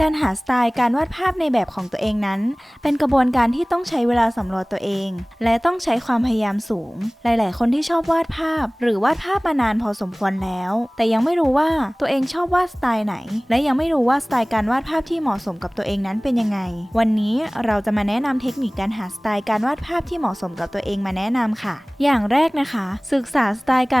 การหาสไตล์การวาดภาพในแบบของตัวเองนั้น เป็นกระบวนการที่ต้องใช้เวลาสำรวจตัวเอง และต้องใช้ความพยายามสูง หลาย ๆ คนที่ชอบวาดภาพ หรือวาดภาพมานานพอสมควรแล้ว แต่ยังไม่รู้ว่าตัวเองชอบวาดสไตล์ไหน และยังไม่รู้ว่าสไตล์การวาดภาพที่เหมาะสมกับตัวเองนั้นเป็นยังไง วันนี้เราจะมาแนะนำเทคนิคการหาสไตล์การวาดภาพที่เหมาะสมกับตัวเองมาแนะนำค่ะ อย่างแรกนะคะ ศึกษาสไตล์กา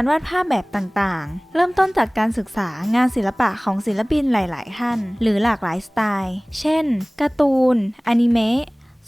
รวาดภาพแบบต่าง ๆ เริ่มต้นจากการศึกษางานศิลปะของศิลปินหลาย ๆ ท่าน หรือหลากหลายสไตล์ เช่น การ์ตูน อนิเมะ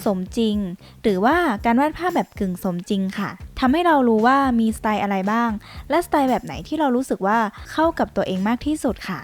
สมจริง หรือว่าการวาดภาพแบบกึ่งสมจริงค่ะ ทำให้เรารู้ว่ามีสไตล์อะไรบ้าง และสไตล์แบบไหนที่เรารู้สึกว่าเข้ากับตัวเองมากที่สุดค่ะ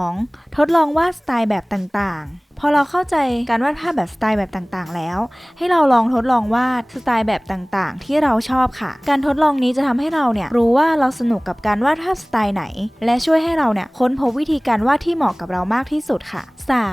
2. ทดลองวาดสไตล์แบบต่างๆ พอเราเข้าใจการวาดภาพแบบสไตล์แบบต่างๆ แล้ว ให้เราลองทดลองวาดสไตล์แบบต่างๆ ที่เราชอบค่ะ การทดลองนี้จะทำให้เราเนี่ยรู้ว่าเราสนุกกับการวาดภาพสไตล์ไหน และช่วยให้เราเนี่ยค้นพบวิธีการวาดที่เหมาะกับเรามากที่สุดค่ะ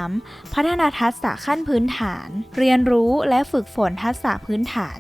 3. พัฒนาทักษะขั้นพื้นฐาน เรียนรู้และฝึกฝนทักษะพื้นฐาน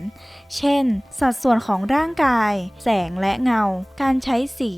เช่น สัดส่วนของร่างกาย แสงและเงา การใช้สี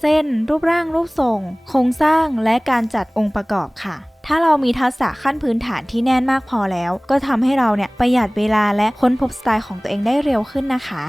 เส้น รูปร่างรูปทรง โครงสร้างและการจัดองค์ประกอบค่ะ ถ้าเรามีทักษะขั้นพื้นฐานที่แน่นมากพอแล้ว ก็ทำให้เราเนี่ยประหยัดเวลาและค้นพบสไตล์ของตัวเองได้เร็วขึ้นนะคะ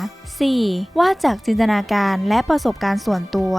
4. ว่าจากจินตนาการและประสบการณ์ส่วนตัว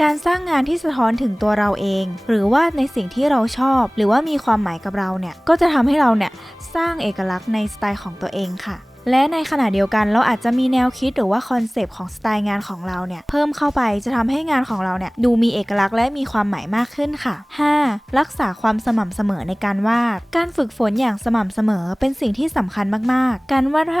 การสร้างงานที่สะท้อนถึงตัวเราเอง หรือว่าในสิ่งที่เราชอบ หรือว่ามีความหมายกับเราเนี่ยก็จะทำให้เราเนี่ยสร้างเอกลักษณ์ในสไตล์ของตัวเองค่ะ และในขณะเดียวกันเราอาจจะมีแนวคิดหรือว่าคอนเซปต์ของสไตล์งานของเราเนี่ยเพิ่มเข้าไปจะทำให้งานของเราเนี่ยดูมีเอกลักษณ์และมีความหมายมากขึ้นค่ะ 5. รักษาความสม่ำเสมอในการวาด การฝึกฝนอย่างสม่ำเสมอเป็นสิ่งที่สำคัญมากๆ การวาดภา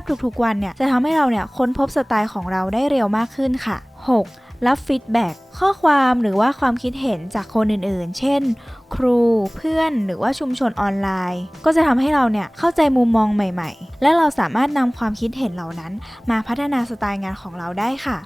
พทุกๆวันเนี่ยจะทำให้เราเนี่ยค้นพบสไตล์ของเราได้เร็วมากขึ้นค่ะ 6. รับฟีดแบ็กข้อความหรือว่าความคิดเห็นจากคนอื่นๆ เช่น ครูเพื่อนหรือว่าชุมชนออนไลน์ ก็จะทำให้เราเนี่ยเข้าใจมุมมองใหม่ๆ และเราสามารถนำความคิดเห็นเหล่านั้น มาพัฒนาสไตล์งานของเราได้ค่ะ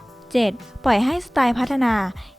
7. ปล่อยให้สไตล์พัฒนา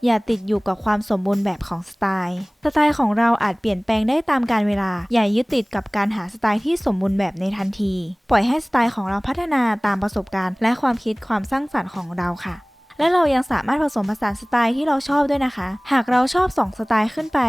อย่าติดอยู่กับความสมบูรณ์แบบของสไตล์ สไตล์ของเราอาจเปลี่ยนแปลงได้ตามกาลเวลา อย่ายึดติดกับการหาสไตล์ที่สมบูรณ์แบบในทันที ปล่อยให้สไตล์ของเราพัฒนาตามประสบการณ์ และความคิดความสร้างสรรค์ของเราค่ะ และเรายังสามารถผสมผสานสไตล์ที่เราชอบด้วยนะคะ หากเราชอบ 2 สไตล์ขึ้นไป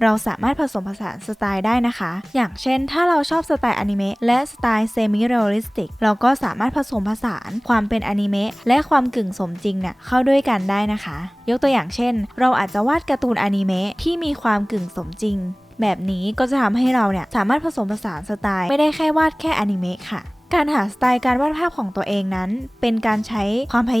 เราสามารถผสมผสานสไตล์ได้นะคะ อย่างเช่น ถ้าเราชอบสไตล์อนิเมะและสไตล์เซมิเรียลลิสติก เราก็สามารถผสมผสานความเป็นอนิเมะและความกึ่งสมจริงเนี่ยเข้าด้วยกันได้นะคะ ยกตัวอย่างเช่น เราอาจจะวาดการ์ตูนอนิเมะที่มีความกึ่งสมจริงแบบนี้ก็จะทำให้เราเนี่ยสามารถผสมผสานสไตล์ ไม่ได้แค่วาดแค่อนิเมะค่ะ การหาสไตล์การวาดภาพของตัวเองนั้น เป็นการใช้ความพย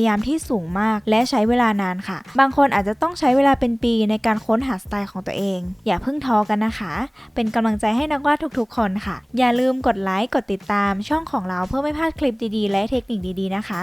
ายามที่สูงมาก และใช้เวลานานค่ะ บางคนอาจจะต้องใช้เวลาเป็นปีในการค้นหาสไตล์ของตัวเอง อย่าเพิ่งท้อกันนะคะ เป็นกำลังใจให้นักวาดทุกๆ คนค่ะ อย่าลืมกดไลค์กดติดตามช่องของเราเพื่อไม่พลาดคลิปดีๆ และเทคนิคดีๆนะคะ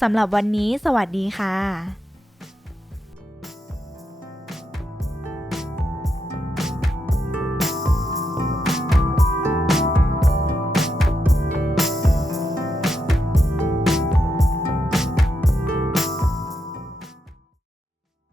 สำหรับวันนี้ สวัสดีค่ะ